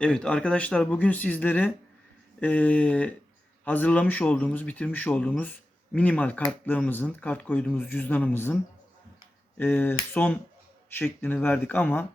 Evet arkadaşlar bugün sizlere eee, hazırlamış olduğumuz, bitirmiş olduğumuz minimal kartlığımızın, kart koyduğumuz cüzdanımızın eee, son şeklini verdik ama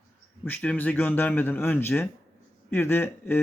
müşterimize göndermeden önce bir de eee,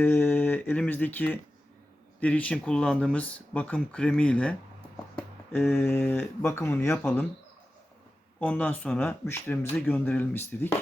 elimizdeki deri için kullandığımız bakım kremi ile eee, bakımını yapalım. Ondan sonra müşterimize gönderelim istedik.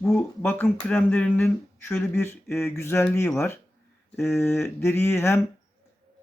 Bu bakım kremlerinin şöyle bir e, güzelliği var. E, deriyi hem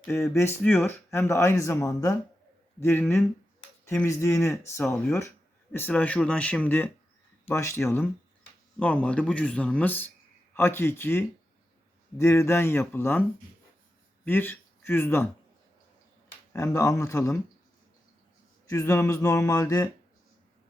e, besliyor hem de aynı zamanda derinin temizliğini sağlıyor. Mesela şuradan şimdi başlayalım. Normalde bu cüzdanımız hakiki deriden yapılan bir cüzdan. Hem de anlatalım. Cüzdanımız normalde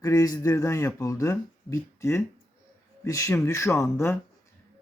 Grazy deriden yapıldı. Bitti. Biz şimdi şu anda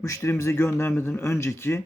müşterimize göndermeden önceki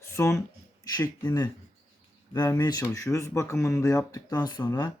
son şeklini vermeye çalışıyoruz. Bakımını da yaptıktan sonra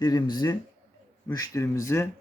derimizi müşterimize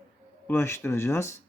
ulaştıracağız.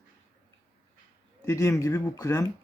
Dediğim gibi bu krem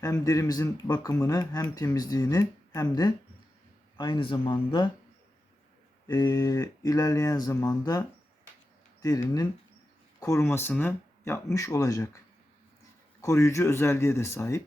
hem derimizin bakımını hem temizliğini hem de aynı zamanda eee, ilerleyen zamanda derinin korumasını yapmış olacak. Koruyucu özelliğe de sahip.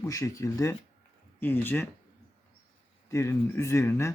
Bu şekilde iyice derinin üzerine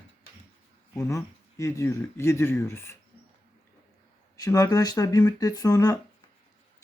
bunu yedir- yediriyoruz. Şimdi arkadaşlar bir müddet sonra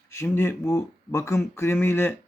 şimdi bu bakım kremiyle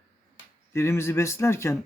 derimizi beslerken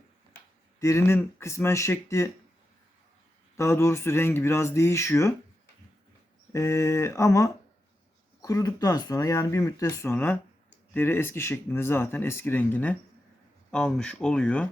derinin kısmen şekli daha doğrusu rengi biraz değişiyor. Ee, ama kuruduktan sonra yani bir müddet sonra deri eski şeklinde zaten eski rengini almış oluyor.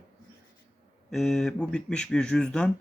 Ee, bu bitmiş bir cüzdan.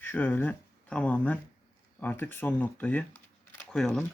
Şöyle tamamen artık son noktayı koyalım.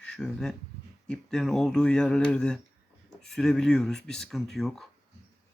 Şöyle iplerin olduğu yerleri de sürebiliyoruz. Bir sıkıntı yok.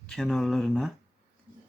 Kenarlarına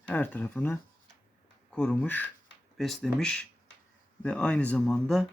her tarafını korumuş, beslemiş ve aynı zamanda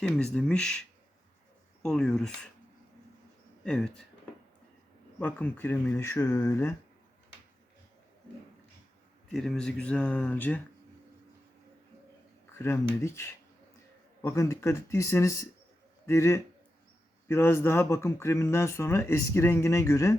temizlemiş oluyoruz. Evet. Bakım kremiyle şöyle derimizi güzelce kremledik. Bakın dikkat ettiyseniz deri biraz daha bakım kreminden sonra eski rengine göre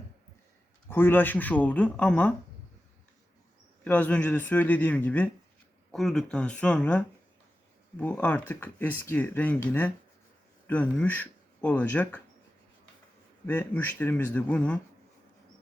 koyulaşmış oldu ama biraz önce de söylediğim gibi kuruduktan sonra bu artık eski rengine dönmüş olacak. Ve müşterimiz de bunu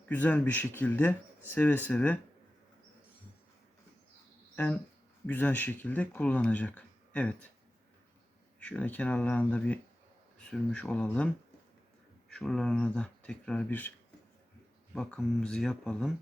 güzel bir şekilde seve seve en güzel şekilde kullanacak. Evet. Şöyle kenarlarında bir sürmüş olalım. Şuralarına da tekrar bir bakımımızı yapalım.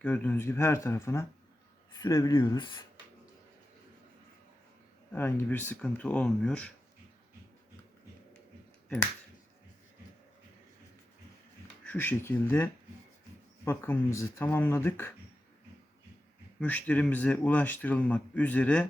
Gördüğünüz gibi her tarafına sürebiliyoruz. Herhangi bir sıkıntı olmuyor. Evet. Şu şekilde bakımımızı tamamladık. Müşterimize ulaştırılmak üzere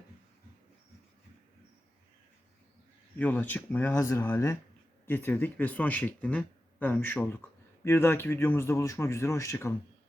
yola çıkmaya hazır hale getirdik ve son şeklini vermiş olduk. Bir dahaki videomuzda buluşmak üzere. Hoşçakalın.